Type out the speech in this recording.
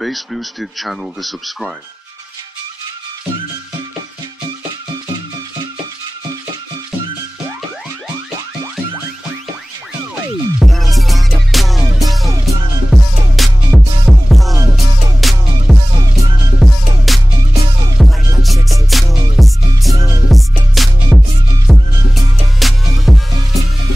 Bass Boosted channel to subscribe.